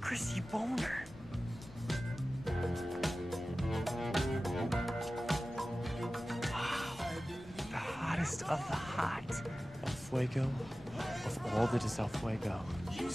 Christie Boner. Wow. The hottest of the hot. El Fuego of all that is El Fuego. Did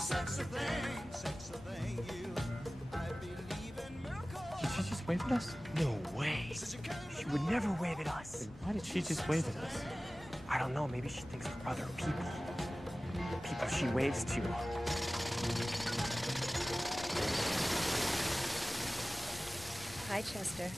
she just wave at us? No way. She would never wave at us. Why did she just wave at us? I don't know. Maybe she thinks we're other people. People she waves to. Hi, Chester.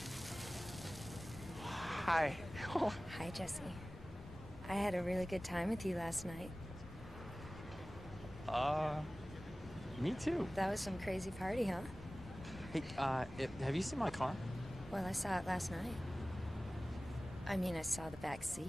Hi. Hi, Jesse. I had a really good time with you last night. Uh, me too. That was some crazy party, huh? Hey, uh, it, have you seen my car? Well, I saw it last night. I mean, I saw the back seat.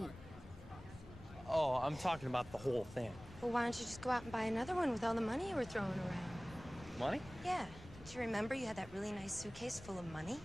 Oh, I'm talking about the whole thing. Well, why don't you just go out and buy another one with all the money you were throwing around? Money? Yeah. Do you remember you had that really nice suitcase full of money?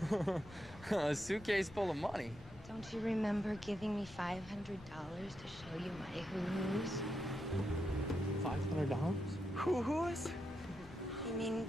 A suitcase full of money. Don't you remember giving me $500 to show you my hoo-hoos? Five hundred dollars? who who's? You mean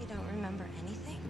you don't remember anything?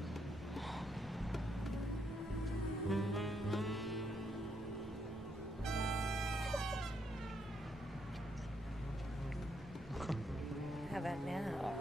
How about now?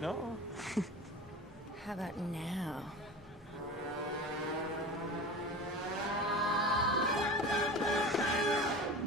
No. How about now?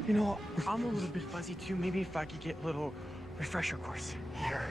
You know, I'm a little bit fuzzy too. Maybe if I could get a little refresher course here.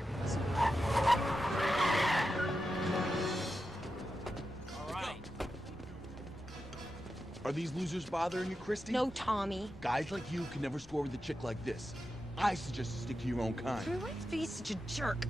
Are these losers bothering you, Christie? No, Tommy. Guys like you can never score with a chick like this. I suggest you stick to your own kind. Why be such a jerk?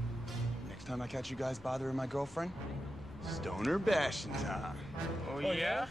Next time I catch you guys bothering my girlfriend, stoner bashing time. Oh, yeah?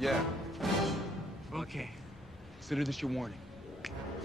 Yeah, Okay. consider this your warning.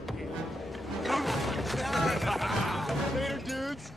Later, dudes.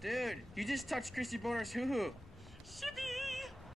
Dude, you just touched Christie Boner's hoo-hoo.